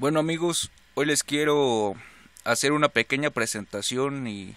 Bueno amigos, hoy les quiero hacer una pequeña presentación y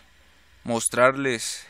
mostrarles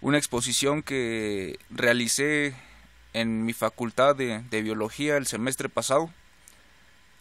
una exposición que realicé en mi facultad de, biología el semestre pasado.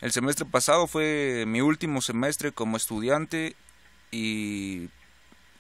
El semestre pasado fue mi último semestre como estudiante y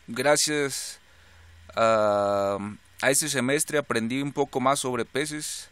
gracias a, a ese semestre aprendí un poco más sobre peces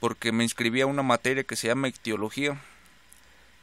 porque me inscribí a una materia que se llama ictiología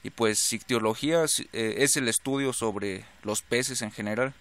y pues ictiología eh, es el estudio sobre los peces en general.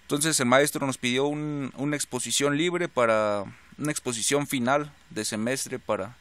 Entonces el maestro nos pidió una exposición libre para una exposición final de semestre para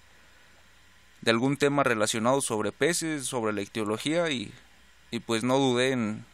de algún tema relacionado sobre peces, sobre la ictiología y, y pues no dudé en,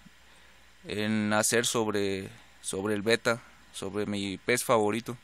en hacer sobre, sobre el beta, sobre mi pez favorito.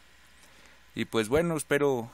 Y pues bueno, espero,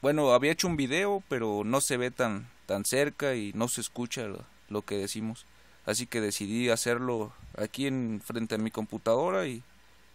bueno, había hecho un video, pero no se ve tan, tan cerca y no se escucha lo, que decimos. Así que decidí hacerlo aquí en frente a mi computadora y,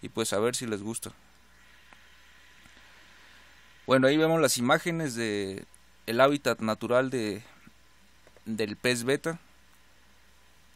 y pues a ver si les gusta. Bueno, ahí vemos las imágenes de el hábitat natural de del pez beta.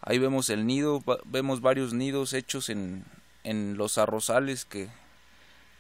Ahí vemos el nido, vemos varios nidos hechos en, en los arrozales que,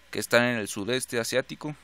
que están en el sudeste asiático.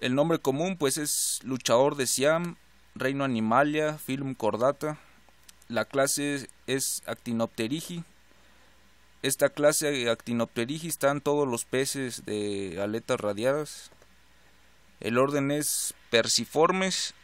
El nombre común pues es luchador de Siam, reino animalia, film cordata. La clase es Actinopterigi. Esta clase Actinopterigi están todos los peces de aletas radiadas. El orden es Persiformes,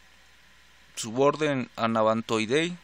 suborden Anabantoidei.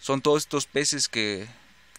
Son todos estos peces que,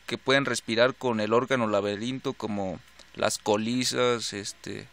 que pueden respirar con el órgano laberinto como las colisas, este,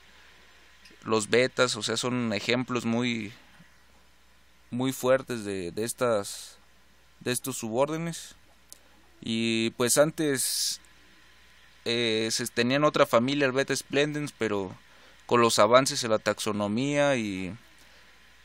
los betas, o sea, son ejemplos muy muy fuertes de, de estas de estos subórdenes. Y pues antes eh, se tenían otra familia el beta splendens pero con los avances en la taxonomía y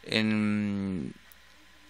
en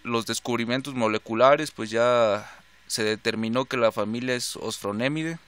los descubrimientos moleculares pues ya se determinó que la familia es Osfronemide.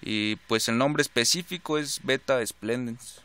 Y pues el nombre específico es beta splendens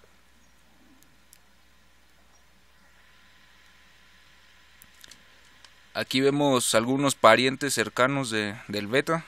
Aquí vemos algunos parientes cercanos de, del beta.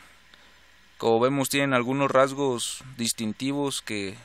Como vemos tienen algunos rasgos distintivos que,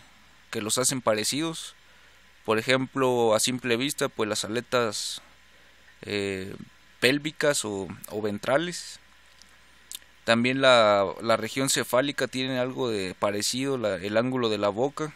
que los hacen parecidos. Por ejemplo, a simple vista, pues las aletas eh, pélvicas o, o, ventrales. También la, la, región cefálica tiene algo de parecido, la, el ángulo de la boca.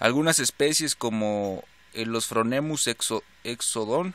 Algunas especies como los Phronemus exo, exodon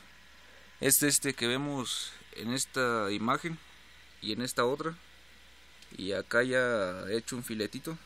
es este que vemos en esta imagen y en esta otra. Y acá ya he hecho un filetito.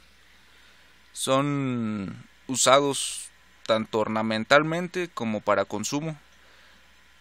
Son usados tanto ornamentalmente como para consumo.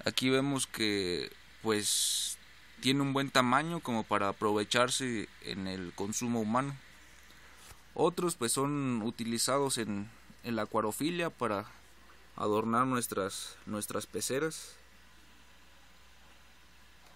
Aquí vemos que pues tiene un buen tamaño como para aprovecharse en el consumo humano. Otros pues son utilizados en, en la acuarofilia para adornar nuestras nuestras peceras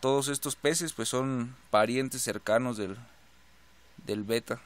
todos estos peces pues son parientes cercanos del, del beta.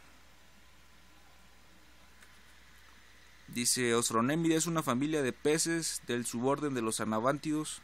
Dice Osronemida es una familia de peces del suborden de los anabántidos.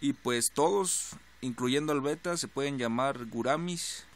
Y pues todos, incluyendo al beta, se pueden llamar guramis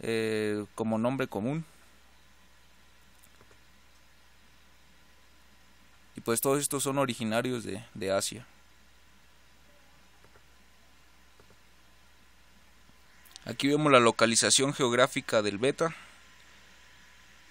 eh, como nombre común. Y pues todos estos son originarios de, de Asia. Aquí vemos la localización geográfica del beta.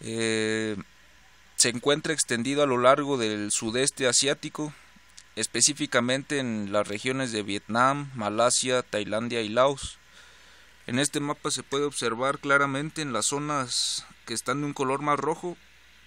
Eh, se encuentra extendido a lo largo del sudeste asiático, específicamente en las regiones de Vietnam, Malasia, Tailandia y Laos. En este mapa se puede observar claramente en las zonas que están de un color más rojo,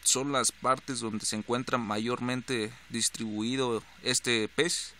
son las partes donde se encuentra mayormente distribuido este pez.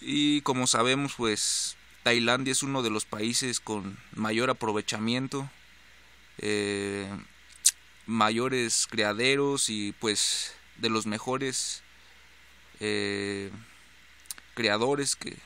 Y como sabemos, pues Tailandia es uno de los países con mayor aprovechamiento, eh, mayores criaderos y pues de los mejores eh, creadores que,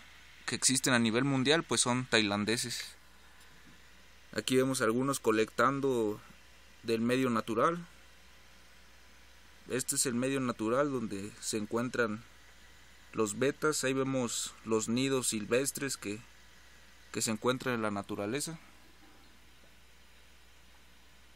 que existen a nivel mundial pues son tailandeses. Aquí vemos algunos colectando del medio natural. Este es el medio natural donde se encuentran los betas, ahí vemos los nidos silvestres que, que se encuentran en la naturaleza.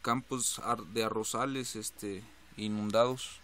Campos de arrozales este, inundados.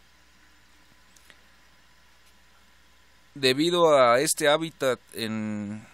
Debido a este hábitat en,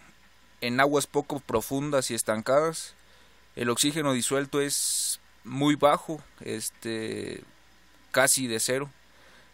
en aguas poco profundas y estancadas, el oxígeno disuelto es muy bajo, este casi de cero.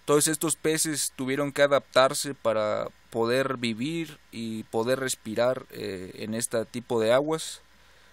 Todos estos peces tuvieron que adaptarse para poder vivir y poder respirar eh, en este tipo de aguas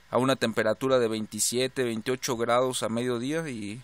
a una temperatura de 27, 28 grados a mediodía y,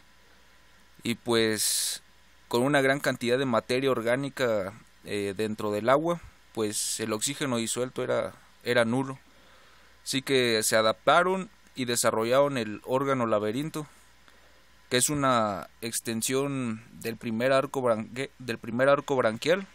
y pues con una gran cantidad de materia orgánica eh, dentro del agua, pues el oxígeno disuelto era, era nulo. Así que se adaptaron y desarrollaron el órgano laberinto, que es una extensión del primer arco, del primer arco branquial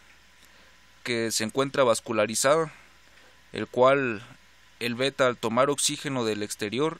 que se encuentra vascularizada, el cual el beta al tomar oxígeno del exterior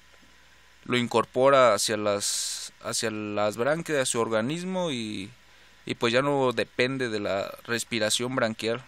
lo incorpora hacia las hacia las branquias de su organismo y, y pues ya no depende de la respiración branquial.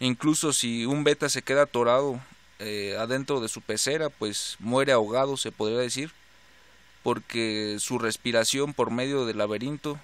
Incluso si un beta se queda atorado eh, adentro de su pecera, pues muere ahogado, se podría decir, porque su respiración por medio del laberinto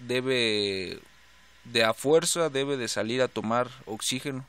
debe de a fuerza debe de salir a tomar oxígeno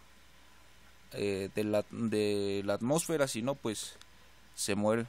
eh, de, la, de la atmósfera, si no, pues se muere.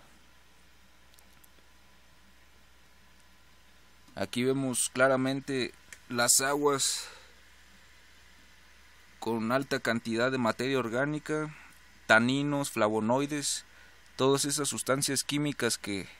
Aquí vemos claramente las aguas con alta cantidad de materia orgánica taninos, flavonoides, todas esas sustancias químicas que,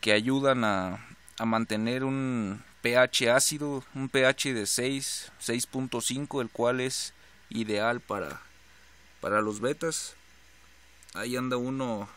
que ayudan a, a mantener un pH ácido, un pH de 6, 6.5, el cual es ideal para, para los betas. Ahí anda uno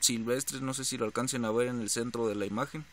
silvestre, no sé si lo alcancen a ver en el centro de la imagen.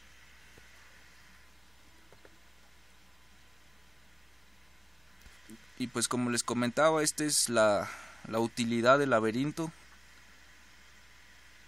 Y pues como les comentaba, esta es la, la utilidad del laberinto,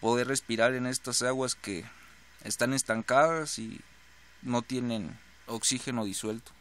poder respirar en estas aguas que están estancadas y no tienen oxígeno disuelto.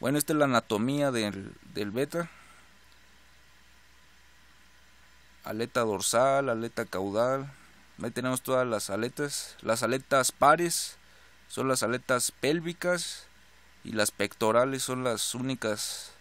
Bueno, esta es la anatomía del, del beta. Aleta dorsal, aleta caudal. Ahí tenemos todas las aletas. Las aletas pares son las aletas pélvicas y las pectorales son las únicas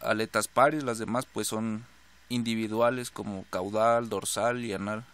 aletas pares, las demás pues son individuales como caudal, dorsal y anal.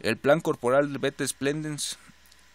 El plan corporal Beta splendens,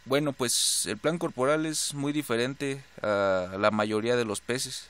bueno pues el plan corporal es muy diferente a la mayoría de los peces.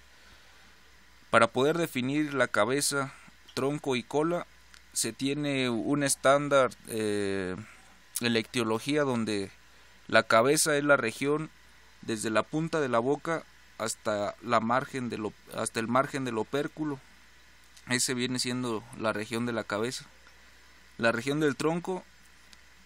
Para poder definir la cabeza, tronco y cola se tiene un estándar eh, en la ictiología donde la cabeza es la región desde la punta de la boca hasta la margen hasta el margen del opérculo. Ese viene siendo la región de la cabeza. La región del tronco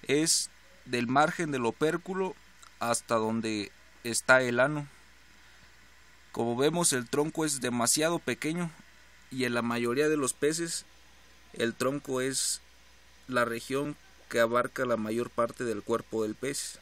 es del margen del opérculo hasta donde está el ano. Como vemos el tronco es demasiado pequeño y en la mayoría de los peces el tronco es la región que abarca la mayor parte del cuerpo del pez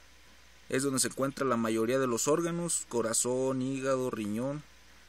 es donde se encuentra la mayoría de los órganos, corazón, hígado, riñón,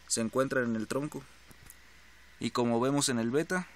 se encuentran en el tronco. Y como vemos en el beta,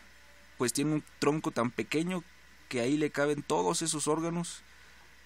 pues tiene un tronco tan pequeño que ahí le caben todos esos órganos.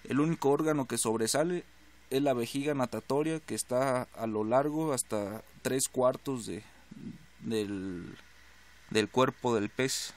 El único órgano que sobresale es la vejiga natatoria que está a lo largo hasta tres cuartos de, del, del cuerpo del pez.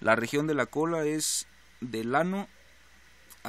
La región de la cola es del ano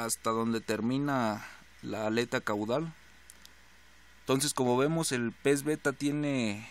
hasta donde termina la aleta caudal. Entonces, como vemos, el pez beta tiene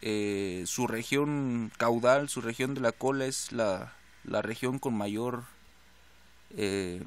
eh, su región caudal, su región de la cola es la, la región con mayor eh,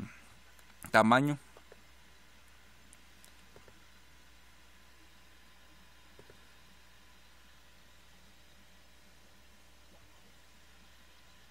tamaño.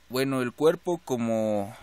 Bueno, el cuerpo como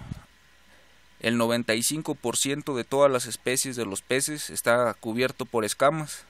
el 95% de todas las especies de los peces está cubierto por escamas.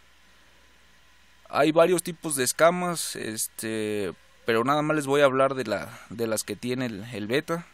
Hay varios tipos de escamas, este, pero nada más les voy a hablar de, la, de las que tiene el, beta,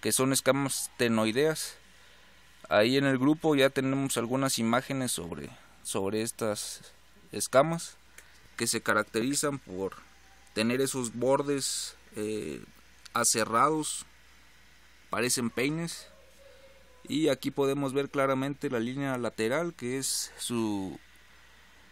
que son escamas tenoideas. Ahí en el grupo ya tenemos algunas imágenes sobre, sobre estas escamas que se caracterizan por tener esos bordes eh, aserrados, parecen peines. Y aquí podemos ver claramente la línea lateral que es su,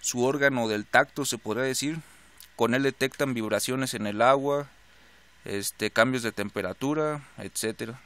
su órgano del tacto, se podría decir. Con él detectan vibraciones en el agua, este, cambios de temperatura, etcétera.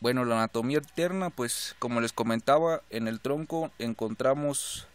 Bueno, la anatomía interna, pues como les comentaba, en el tronco encontramos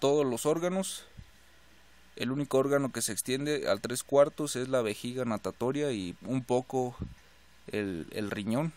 todos los órganos. El único órgano que se extiende al tres cuartos es la vejiga natatoria y un poco el, riñón.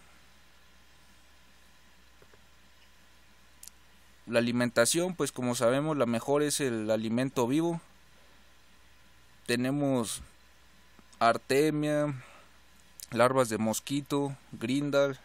La alimentación, pues como sabemos, la mejor es el alimento vivo. Tenemos artemia, larvas de mosquito, grindal,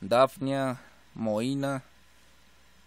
Daphnia, Moina,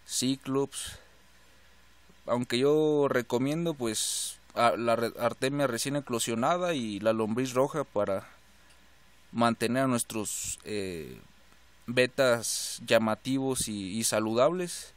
Cyclops. Aunque yo recomiendo pues la artemia recién eclosionada y la lombriz roja para mantener a nuestros eh, betas llamativos y, saludables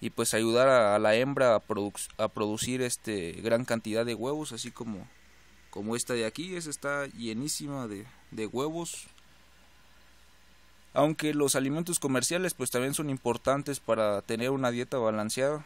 y pues ayudar a, la hembra a, producir este gran cantidad de huevos así como como esta de aquí esa está llenísima de, de huevos aunque los alimentos comerciales pues también son importantes para tener una dieta balanceada.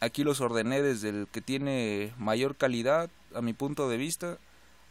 Aquí los ordené desde el que tiene mayor calidad a mi punto de vista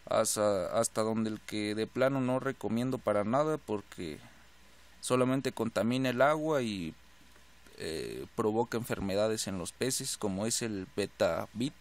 hasta, hasta donde el que de plano no recomiendo para nada porque solamente contamina el agua y eh, provoca enfermedades en los peces como es el beta bit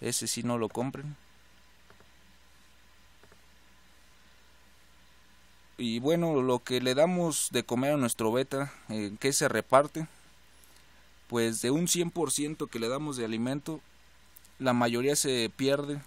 ese sí no lo compren Y bueno, lo que le damos de comer a nuestro beta, ¿en se reparte? Pues de un 100% que le damos de alimento, la mayoría se pierde,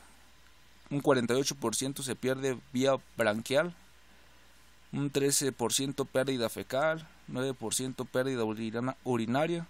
un 48% se pierde vía branquial, un 13% pérdida fecal, 9% pérdida urinaria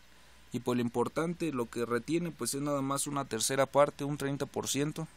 y por lo importante lo que retiene pues es nada más una tercera parte, un 30%,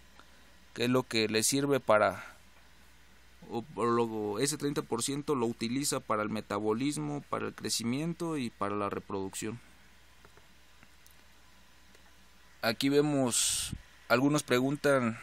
que es lo que le sirve para o, luego ese 30% lo utiliza para el metabolismo, para el crecimiento y para la reproducción. Aquí vemos, algunos preguntan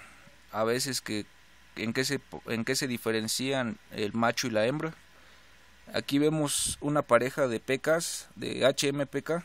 a veces que en qué se, en qué se diferencian el macho y la hembra. Aquí vemos una pareja de pecas, de HMPK.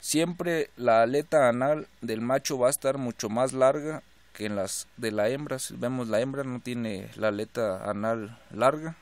Siempre la aleta anal del macho va a estar mucho más larga que en las de la hembra vemos la hembra no tiene la aleta anal larga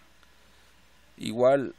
igual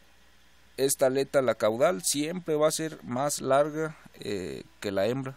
esta aleta la caudal siempre va a ser más larga eh, que la hembra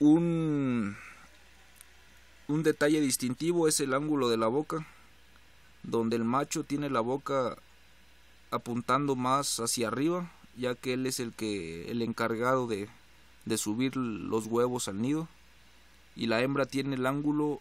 un un detalle distintivo es el ángulo de la boca donde el macho tiene la boca apuntando más hacia arriba ya que él es el que el encargado de, de subir los huevos al nido y la hembra tiene el ángulo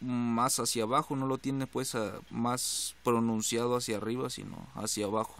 más hacia abajo, no lo tiene pues más pronunciado hacia arriba, sino hacia abajo.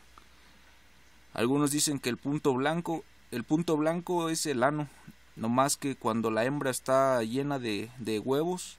Algunos dicen que el punto blanco, el punto blanco es el ano, no más que cuando la hembra está llena de, de huevos,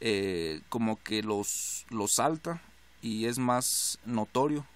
eh, como que los, los salta y es más notorio.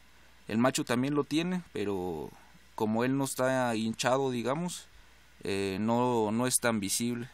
El macho también lo tiene, pero como él no está hinchado, digamos, eh, no, no es tan visible.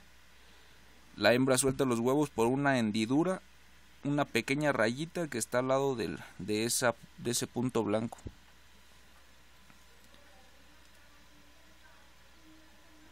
La hembra suelta los huevos por una hendidura, una pequeña rayita que está al lado del, de, esa, de ese punto blanco.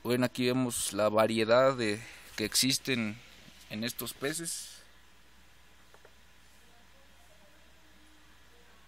Bueno, aquí vemos la variedad de, que existen en estos peces.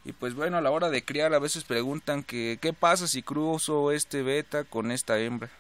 Y pues bueno, a la hora de criar a veces preguntan que qué pasa si cruzo este beta con esta hembra.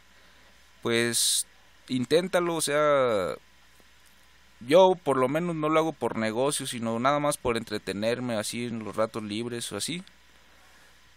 Pues inténtalo, o sea, yo por lo menos no lo hago por negocio, sino nada más por entretenerme así en los ratos libres o así.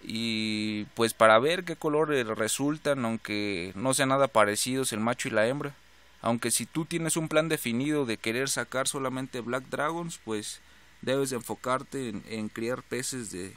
Y pues para ver qué colores resultan, aunque no sean nada parecidos el macho y la hembra. Aunque si tú tienes un plan definido de querer sacar solamente Black Dragons, pues debes enfocarte en, en criar peces de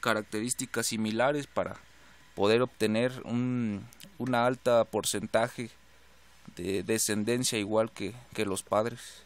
características similares para poder obtener un una alta porcentaje de descendencia igual que, que los padres.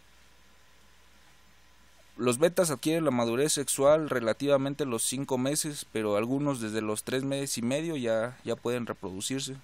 Los betas adquieren la madurez sexual relativamente los 5 meses, pero algunos desde los 3 meses y medio ya, ya pueden reproducirse.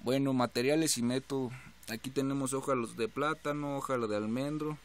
Bueno, materiales y método. Aquí tenemos hoja de plátano, hoja de almendro.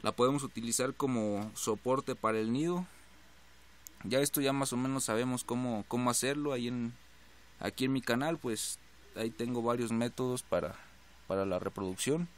La podemos utilizar como soporte para el nido. Ya esto ya más o menos sabemos cómo, cómo hacerlo. Ahí en, aquí en mi canal pues ahí tengo varios métodos para para la reproducción.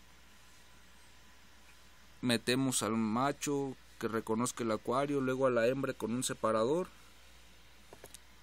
Metemos al macho que reconozca el acuario, luego a la hembra con un separador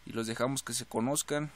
y los dejamos que se conozcan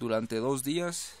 durante dos días.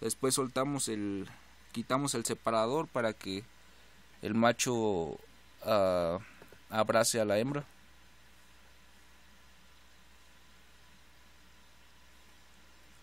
Después soltamos el, quitamos el separador para que el macho uh, abrace a la hembra.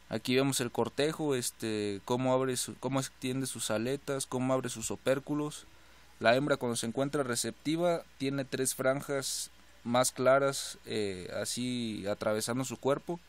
Aquí vemos el cortejo, este, cómo abre cómo extiende sus aletas, cómo abre sus opérculos. La hembra cuando se encuentra receptiva tiene tres franjas más claras, eh, así atravesando su cuerpo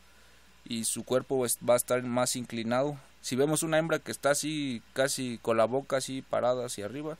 y su cuerpo va a estar más inclinado. Si vemos una hembra que está así, casi con la boca así parada hacia arriba,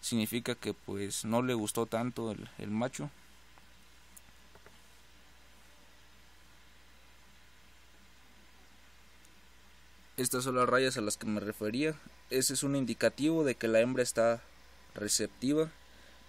significa que pues no le gustó tanto el macho. Estas son las rayas a las que me refería. Ese es un indicativo de que la hembra está receptiva.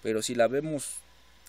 Pero si la vemos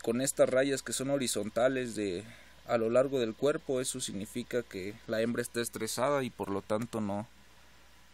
con estas rayas que son horizontales de a lo largo del cuerpo, eso significa que la hembra está estresada y por lo tanto no,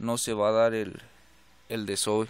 no se va a dar el, el desove.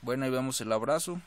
Bueno, ahí vemos el abrazo.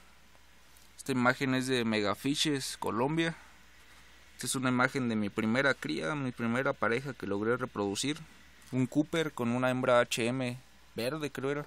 Esta imagen es de Megafishes, Colombia. Esta es una imagen de mi primera cría, mi primera pareja que logré reproducir. Un Cooper con una hembra HM verde, creo era.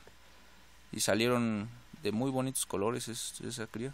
Y salieron de muy bonitos colores esa cría.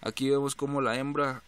Aquí vemos como la hembra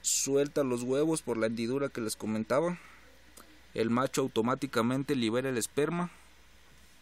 suelta los huevos por la hendidura que les comentaba. El macho automáticamente libera el esperma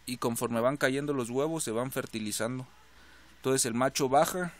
y conforme van cayendo los huevos se van fertilizando. Entonces el macho baja,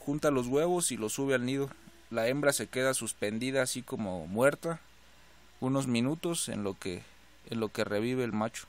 junta los huevos y los sube al nido. La hembra se queda suspendida así como muerta unos minutos en lo que en lo que revive el macho.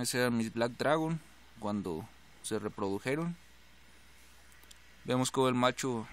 Ese era mis Black Dragon cuando se reprodujeron. Vemos como el macho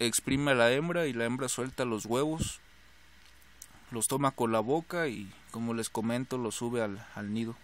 exprime a la hembra y la hembra suelta los huevos, los toma con la boca y como les comento los sube al, al nido.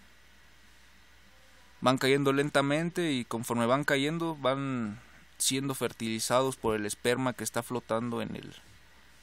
Van cayendo lentamente y conforme van cayendo van siendo fertilizados por el esperma que está flotando en el,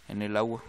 en el agua.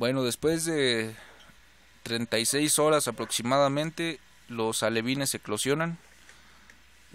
Bueno, después de 36 horas aproximadamente, los alevines eclosionan,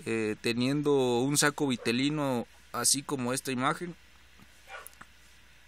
eh, teniendo un saco vitelino así como esta imagen,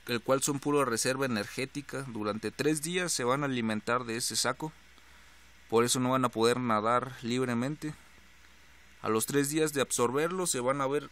el cual son pura reserva energética. Durante tres días se van a alimentar de ese saco, por eso no van a poder nadar libremente. A los tres días de absorberlo se van a ver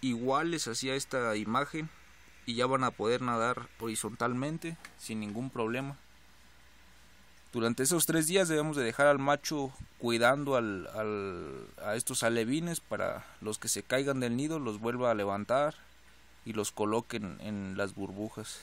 iguales hacia esta imagen y ya van a poder nadar horizontalmente sin ningún problema. Durante esos tres días debemos de dejar al macho cuidando a estos alevines para los que se caigan del nido los vuelva a levantar y los coloquen en las burbujas.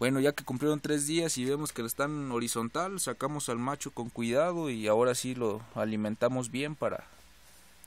Bueno, ya que cumplieron tres días y vemos que están horizontal, sacamos al macho con cuidado y ahora sí lo alimentamos bien para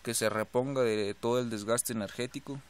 que se reponga de todo el desgaste energético.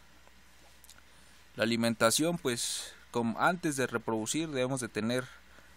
La alimentación, pues, como antes de reproducir, debemos de tener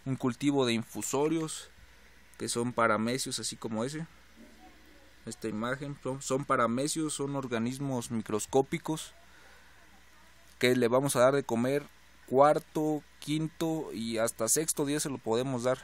un cultivo de infusorios que son paramecios, así como ese. Esta imagen son paramecios, son organismos microscópicos que le vamos a dar de comer cuarto, quinto y hasta sexto día se lo podemos dar.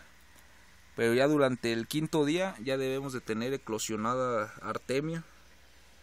pero ya durante el quinto día ya debemos de tener eclosionada artemia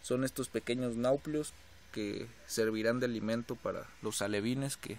son estos pequeños náuplios que servirán de alimento para los alevines que,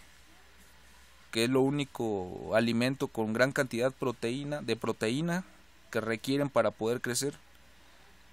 que es lo único alimento con gran cantidad proteína, de proteína que requieren para poder crecer.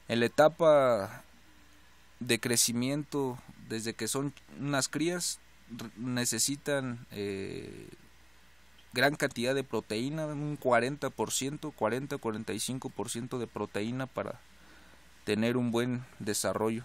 En la etapa de crecimiento, desde que son unas crías, necesitan eh, gran cantidad de proteína, un 40%, 40-45% de proteína para tener un buen desarrollo.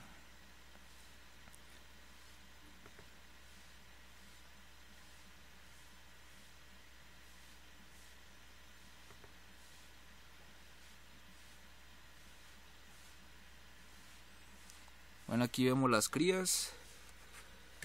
Bueno, aquí vemos las crías.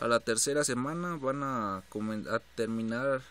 A la tercera semana van a, terminar,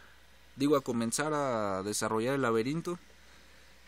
digo, a comenzar a desarrollar el laberinto.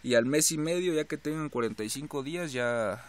Y al mes y medio, ya que tengan 45 días, ya,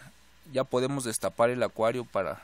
ya podemos destapar el acuario para,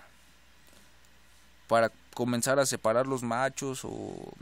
para comenzar a separar los machos o,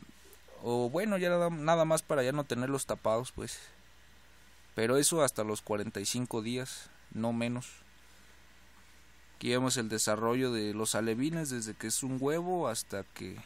o bueno, ya nada más para ya no tenerlos tapados, pues. Pero eso hasta los 45 días, no menos. Vemos el desarrollo de los alevines desde que es un huevo hasta que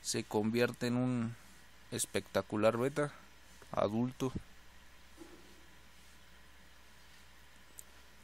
se convierte en un espectacular beta adulto.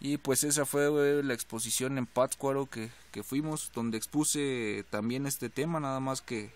Y pues esa fue la exposición en Pátzcuaro que, que fuimos, donde expuse también este tema, nada más que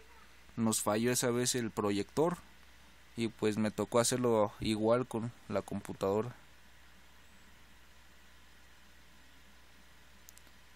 nos falló esa vez el proyector y pues me tocó hacerlo igual con la computadora.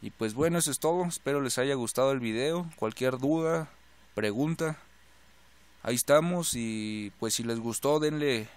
Y pues bueno, eso es todo. Espero les haya gustado el video. Cualquier duda, pregunta, ahí estamos. Y pues si les gustó, denle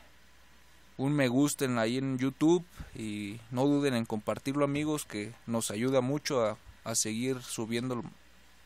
un me gusta ahí en YouTube. Y no duden en compartirlo amigos, que nos ayuda mucho a, a seguir subiendo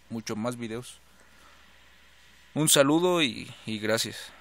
mucho más videos. Un saludo y, y gracias.